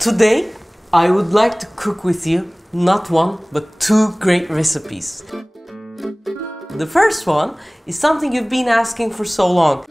Today, I would like to cook with you not one, but two great recipes. The first one is something you've been asking for so long.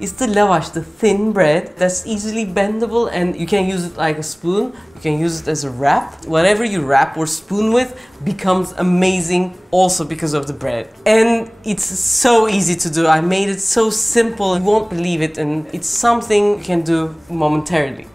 It's the lavash, the thin bread that's easily bendable and you can use it like a spoon, you can use it as a wrap. Whatever you wrap or spoon with becomes amazing also because of the bread. And it's so easy to do. I made it so simple, you won't believe it and it's something you can do momentarily.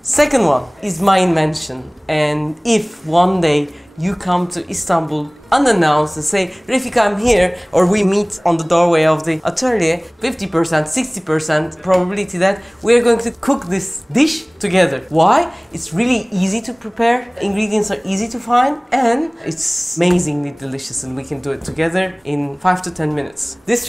Second one is my invention and if one day you come to Istanbul unannounced and say, Refika, I'm here, or we meet on the doorway of the atelier, 50%, 60% probability that we're going to cook this dish together. Why? It's really easy to prepare, ingredients are easy to find, and it's amazingly delicious, and we can do it together in 5 to 10 minutes. This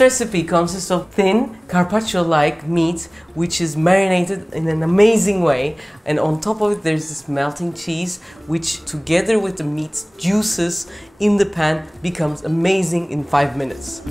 recipe consists of thin, carpaccio like meat, which is marinated in an amazing way, and on top of it, there's this melting cheese, which together with the meat's juices in the pan becomes amazing in 5 minutes.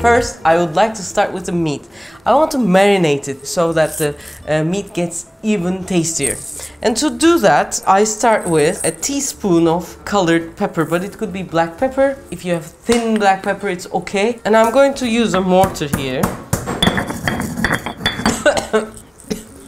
First, I would like to start with the meat. I want to marinate it so that the uh, meat gets even tastier. And to do that, I start with a teaspoon of colored pepper, but it could be black pepper. If you have thin black pepper, it's okay. And I'm going to use a mortar here.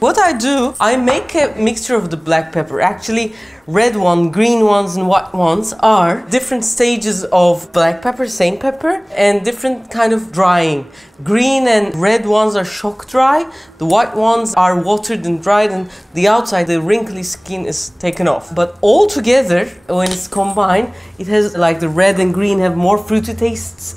what I do, I make a mixture of the black pepper. Actually, red one, green ones, and white ones are different stages of black pepper, same pepper, and different kind of drying. Green and red ones are shock dry, the white ones are watered and dried, and the outside, the wrinkly skin is taken off. But all together, when it's combined, it has like the red and green have more fruity tastes.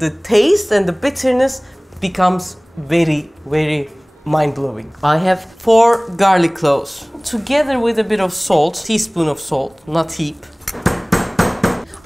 The taste and the bitterness becomes very, very mind-blowing. I have four garlic cloves together with a bit of salt, teaspoon of salt, not heap.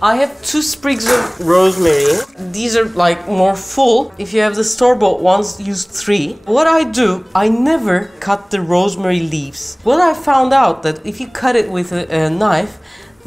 I have two sprigs of rosemary. These are like more full. If you have the store-bought ones, use three. What I do, I never cut the rosemary leaves. What I found out that if you cut it with a, a knife,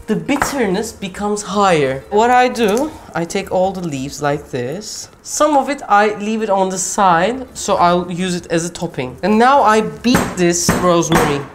the bitterness becomes higher. What I do, I take all the leaves like this. Some of it I leave it on the side, so I'll use it as a topping. And now I beat this rosemary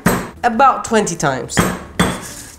about 20 times.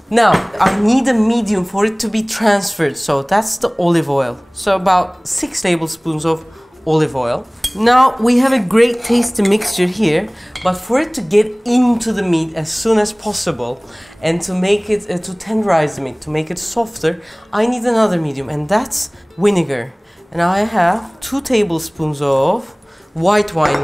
Now, I need a medium for it to be transferred, so that's the olive oil. So about 6 tablespoons of olive oil. Now we have a great tasty mixture here, but for it to get into the meat as soon as possible and to make it, uh, to tenderize the meat, to make it softer, I need another medium and that's vinegar. And I have two tablespoons of white wine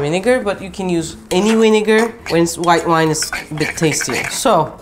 vinegar, but you can use any vinegar when white wine is a bit tastier. So,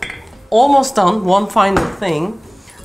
almost done, one final thing.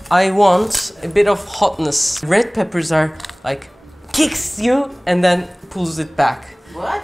I want a bit of hotness. Red peppers are like kicks you and then pulls it back. What?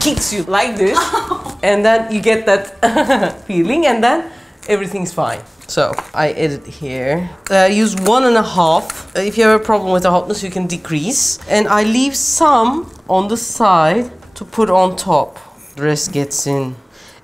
Kicks you like this, and then you get that feeling, and then everything's fine. So I edit here. Uh, use one and a half. Uh, if you have a problem with the hotness, you can decrease. And I leave some on the side to put on top. The rest gets in.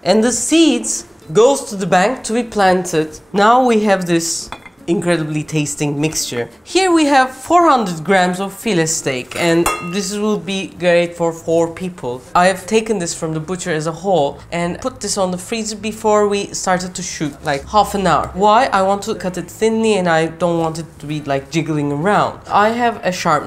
And the seeds goes to the bank to be planted. Now we have this incredibly tasting mixture. Here we have 400 grams of filet steak and this will be great for four people. I have taken this from the butcher as a whole and put this on the freezer before we started to shoot, like half an hour. Why? I want to cut it thinly and I don't want it to be like jiggling around. I have a sharp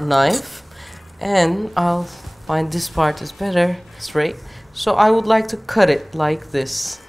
knife and I'll find this part is better, straight. So I would like to cut it like this.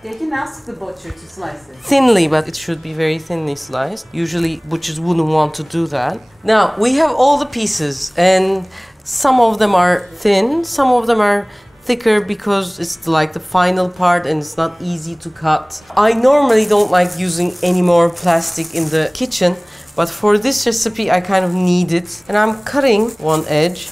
They can ask the butcher to slice it. Thinly, but it should be very thinly sliced. Usually butchers wouldn't want to do that. Now, we have all the pieces and some of them are thin, some of them are thicker because it's like the final part and it's not easy to cut. I normally don't like using any more plastic in the kitchen, but for this recipe I kind of need it. And I'm cutting one edge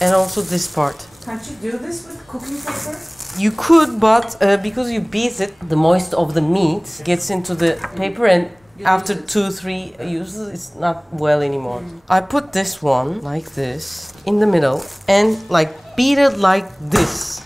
and also this part. Can't you do this with cooking paper? You could, but uh, because you beat it, the moist of the meat gets into the paper and after two, three uses, it's not well anymore. I put this one like this in the middle and like beat it like this.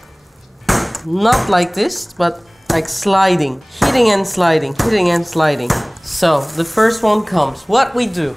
Not like this, but like sliding, hitting and sliding, hitting and sliding. So the first one comes. What we do,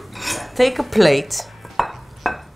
take a plate,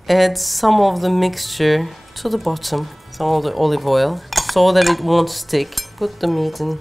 add some of the mixture to the bottom, some of the olive oil, so that it won't stick. Put the meat in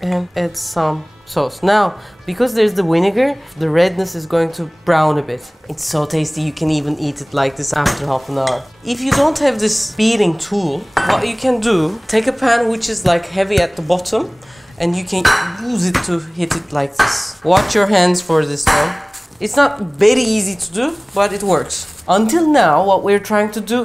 and add some sauce. Now, because there's the vinegar, the redness is going to brown a bit. It's so tasty, you can even eat it like this after half an hour. If you don't have this beating tool, what you can do, take a pan which is like heavy at the bottom and you can use it to hit it like this. Watch your hands for this one. It's not very easy to do, but it works. Until now, what we're trying to do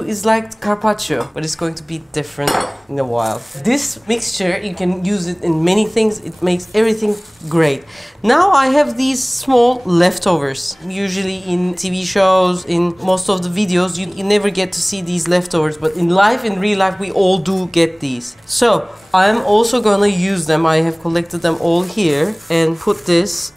is like carpaccio, but it's going to be different in a while. This mixture, you can use it in many things. It makes everything great. Now I have these small leftovers. Usually in TV shows, in most of the videos, you, you never get to see these leftovers, but in life, in real life, we all do get these. So I'm also gonna use them. I have collected them all here and put this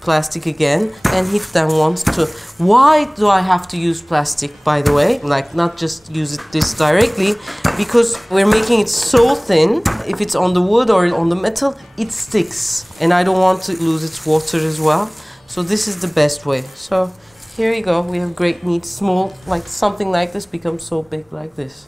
plastic again and hit them once too. Why do I have to use plastic, by the way? Like not just use it this directly, because we're making it so thin, if it's on the wood or on the metal, it sticks. And I don't want to lose its water as well. So this is the best way. So here you go, we have great meat, small, like something like this becomes so big like this.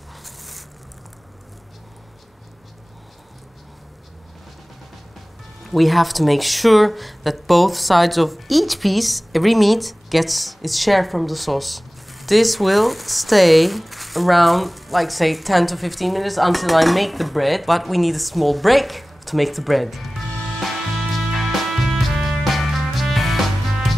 we have to make sure that both sides of each piece, every meat, gets its share from the sauce. This will stay around, like say, 10 to 15 minutes until I make the bread, but we need a small break to make the bread.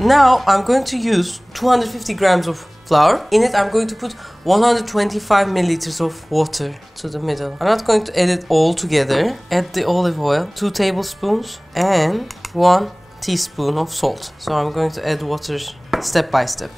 Now I'm going to use 250 grams of flour. In it I'm going to put 125 milliliters of water to the middle. I'm not going to add it all together. Add the olive oil, 2 tablespoons and 1 teaspoon of salt. So I'm going to add water step by step.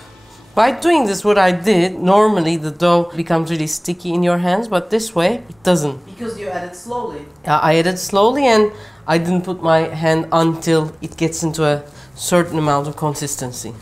By doing this, what I did, normally the dough becomes really sticky in your hands, but this way it doesn't. Because you add it slowly. I added slowly and I didn't put my hand until it gets into a certain amount of consistency.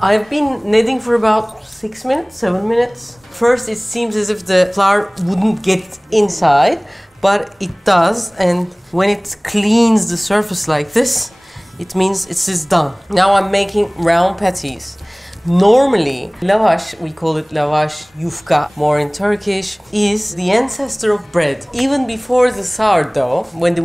I've been kneading for about six minutes, seven minutes. First, it seems as if the flour wouldn't get inside, but it does. And when it cleans the surface like this, it means it is done. Now I'm making round patties. Normally, lavash, we call it lavash yufka, more in Turkish, is the ancestor of bread. Even before the sourdough, when the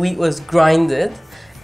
wheat was grinded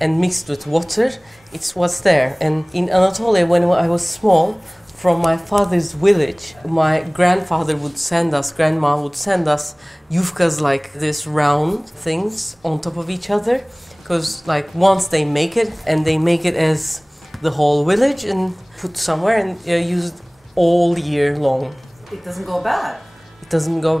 and mixed with water, it was there. And in Anatolia, when I was small, from my father's village, my grandfather would send us, grandma would send us yufkas like this round things on top of each other. Because like once they make it, and they make it as the whole village and put somewhere and uh, use it all year long. It doesn't go bad. It doesn't go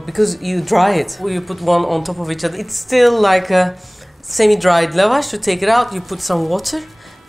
because you dry it. You put one on top of each other. It's still like a semi-dried lavash. You take it out, you put some water,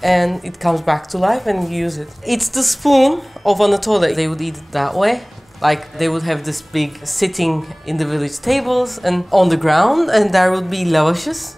and it comes back to life and you use it. It's the spoon of Anatolia. They would eat it that way. Like they would have this big sitting in the village tables and on the ground, and there would be lavashes,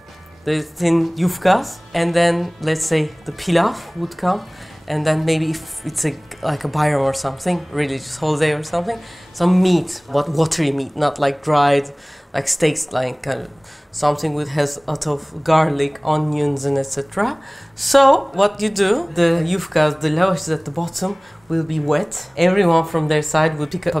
the thin yufkas, and then let's say the pilaf would come, and then maybe if it's a like a bayram or something, religious holiday or something, some meat, but watery meat, not like dried, like steaks, like kind of something which has a lot of garlic, onions, and etc. So what you do, the yufkas, the lavash at the bottom will be wet. Everyone from their side will pick up a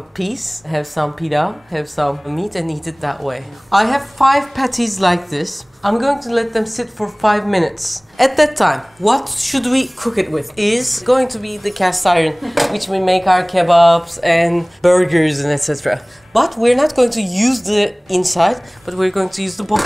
piece, have some pita, have some meat, and eat it that way. I have five patties like this. I'm going to let them sit for five minutes. At that time, what should we cook it with? Is going to be the cast iron, which we make our kebabs and burgers and etc. But we're not going to use the inside, but we're going to use the bottom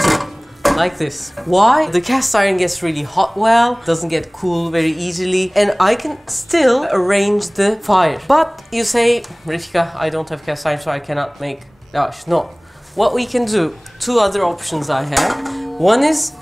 like this. Why? The cast iron gets really hot well, doesn't get cool very easily, and I can still arrange the fire. But you say, Refika, I don't have cast iron, so I cannot make gosh, no. What we can do, two other options I have. One is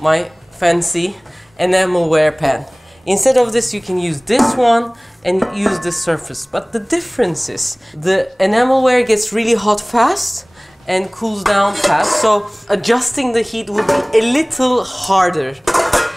my fancy enamelware pan. Instead of this, you can use this one and use this surface. But the difference is the enamelware gets really hot fast and cools down fast. So adjusting the heat would be a little harder.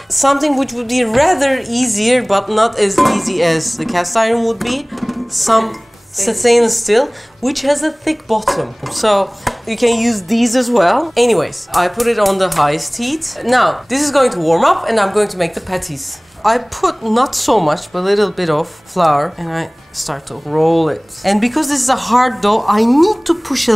Something which would be rather easier but not as easy as the cast iron would be. Some stainless steel which has a thick bottom. So you can use these as well. Anyways, I put it on the highest heat. Now, this is going to warm up and I'm going to make the patties. I put not so much, but a little bit of flour and I start to roll it. And because this is a hard dough, I need to push a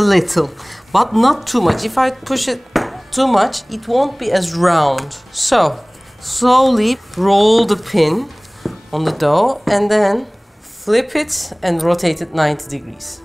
little, but not too much. If I push it too much, it won't be as round. So, slowly roll the pin on the dough and then flip it and rotate it 90 degrees.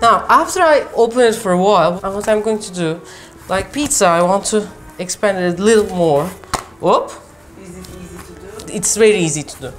Now, after I open it for a while, what I'm going to do, like pizza, I want to expand it a little more. Whoop. Is it easy to do? It's very easy to do.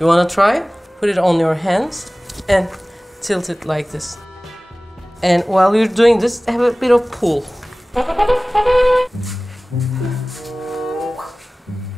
You want to try? Put it on your hands and tilt it like this. And while you're doing this, have a bit of pull.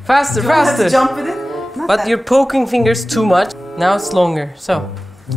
Faster, Do I have to faster. jump with it? Not But that- you're poking fingers too much. Now it's longer. So,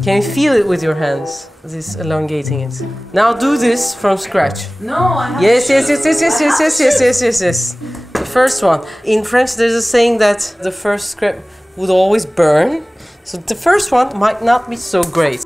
can you feel it with your hands? This elongating it. Now do this from scratch. No, I have Yes, yes, yes, yes, yes, yes, yes, yes, yes, yes, yes. The first one. In French, there's a saying that the first script would always burn. So the first one might not be so great.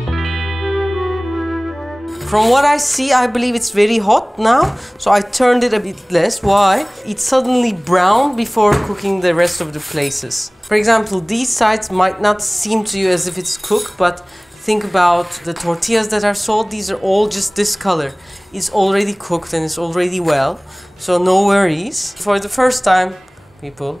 From what I see, I believe it's very hot now, so I turned it a bit less. Why? It's suddenly brown before cooking the rest of the places. For example, these sides might not seem to you as if it's cooked, but think about the tortillas that are sold. These are all just this color. It's already cooked and it's already well, so no worries. For the first time, people,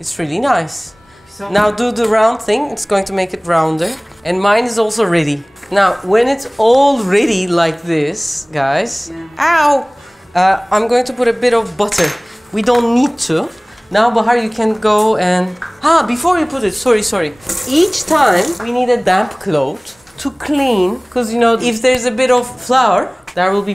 it's really nice. So- Now do the round thing, it's going to make it rounder. And mine is also ready. Now, when it's all ready like this, guys, ow! Uh, I'm going to put a bit of butter. We don't need to. Now, Bahar, you can go and... Ah, before you put it, sorry, sorry. Each time, we need a damp cloth to clean, because, you know, if there's a bit of flour, there will be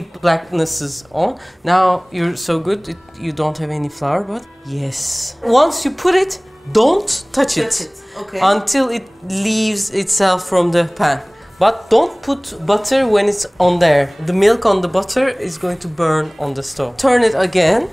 blacknesses on. Now, you're so good, it, you don't have any flour, but yes. Once you put it, don't touch it, it, okay. until it leaves itself from the pan. But don't put butter when it's on there. The milk on the butter is going to burn on the stove. Turn it again.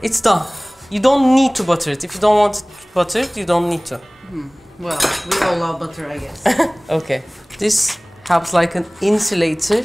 It's done. You don't need to butter it. If you don't want it buttered, you don't need to. Hmm. Well, we all love butter, I guess. Okay. This helps like an insulator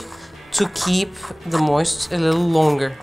to keep the moist a little longer.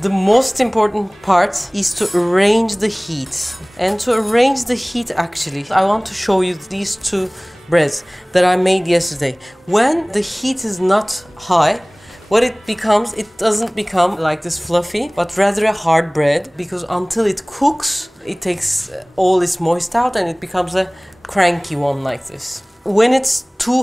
The most important part is to arrange the heat. And to arrange the heat actually, I want to show you these two breads that I made yesterday. When the heat is not high, what it becomes, it doesn't become like this fluffy, but rather a hard bread because until it cooks, it takes all its moist out and it becomes a cranky one like this. When it's too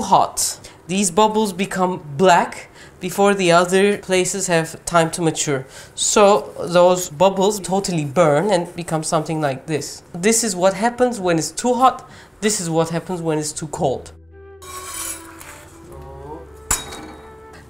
hot, these bubbles become black before the other places have time to mature. So those bubbles totally burn and become something like this. This is what happens when it's too hot. This is what happens when it's too cold.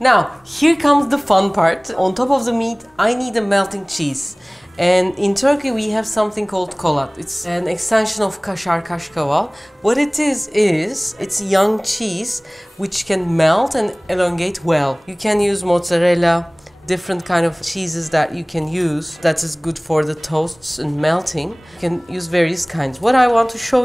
Now, here comes the fun part. On top of the meat, I need a melting cheese. And in Turkey, we have something called kolot. It's an extension of kaşar kaşkaval. What it is, is it's young cheese which can melt and elongate well. You can use mozzarella, different kind of cheeses that you can use that is good for the toasts and melting. You can use various kinds. What I want to show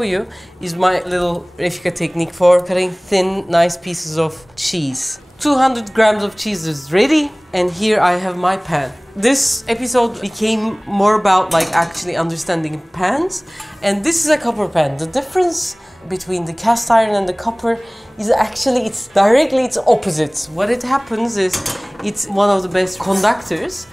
you is my little Refika technique for cutting thin, nice pieces of cheese. 200 grams of cheese is ready and here I have my pan. This episode became more about like actually understanding pans and this is a copper pan. The difference between the cast iron and the copper is actually it's directly its opposite. What it happens is it's one of the best conductors.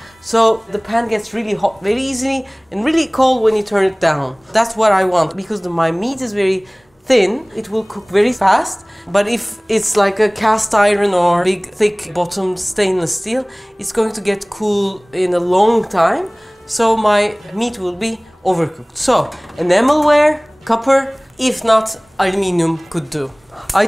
So the pan gets really hot very easily and really cold when you turn it down. That's what I want because the, my meat is very thin, it will cook very fast. But if it's like a cast iron or big thick bottom stainless steel, it's going to get cool in a long time. So my meat will be overcooked. So enamelware, copper, if not aluminium could do. I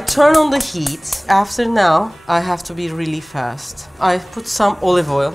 turn on the heat. After now, I have to be really fast. I put some olive oil.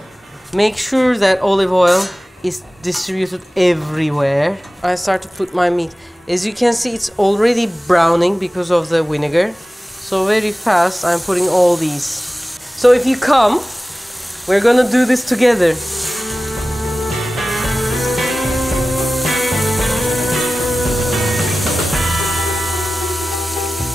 Make sure that olive oil is distributed everywhere. I start to put my meat. As you can see, it's already browning because of the vinegar. So very fast, I'm putting all these. So if you come, we're gonna do this together.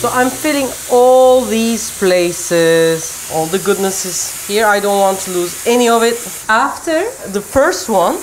So I'm filling all these places, all the goodness is here. I don't want to lose any of it. After the first one,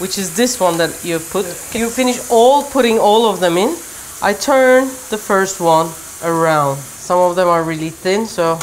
which is this one that you put, you finish all putting all of them in. I turn the first one around. Some of them are really thin, so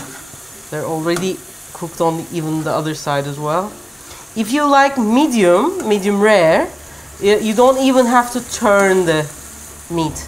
they're already cooked on even the other side as well. If you like medium, medium rare, you don't even have to turn the meat.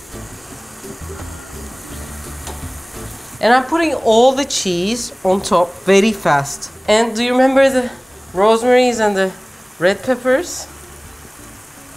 And I'm putting all the cheese on top very fast. And do you remember the rosemaries and the red peppers?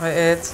I add.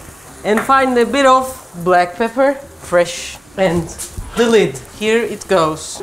And finally a bit of black pepper, fresh. And the lid. Here it goes.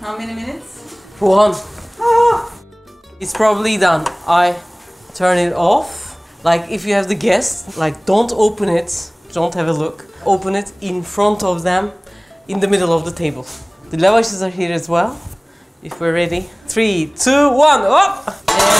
How many minutes? One. Ah. It's probably done. I turn it off. Like if you have the guests, like don't open it, don't have a look. Open it in front of them, in the middle of the table. The lavashes are here as well. If we're ready. Three, two, one, up!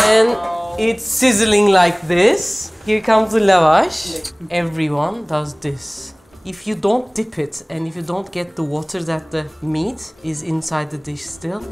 And it's sizzling like this. Here comes the lavash. Everyone does this. If you don't dip it and if you don't get the water that the meat is inside the dish still,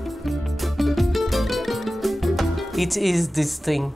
it is this thing.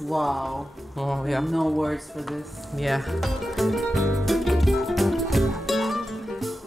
Wow. Oh yeah, No words for this. yeah.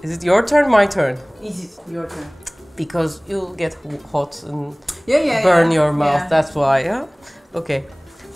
Is it your turn, my turn? Easy. Your turn. Because you'll get hot and Yeah, yeah. burn yeah. your mouth. Yeah. That's why. Yeah. Okay.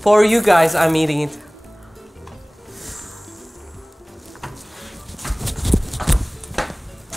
For you guys, I'm eating it.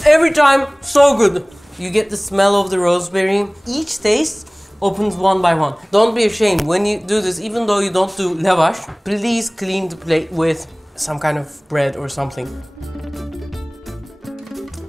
Every time, so good. You get the smell of the rosemary. Each taste opens one by one. Don't be ashamed when you do this, even though you don't do lavash, please clean the plate with some kind of bread or something.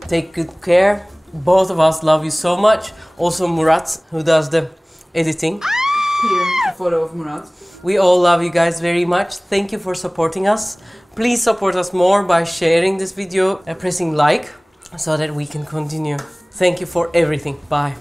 Take good care. Both of us love you so much. Also, Murat, who does the editing. Ah! Here, a photo of Murat. We all love you guys very much. Thank you for supporting us. Please support us more by sharing this video and pressing like so that we can continue. Thank you for everything. Bye.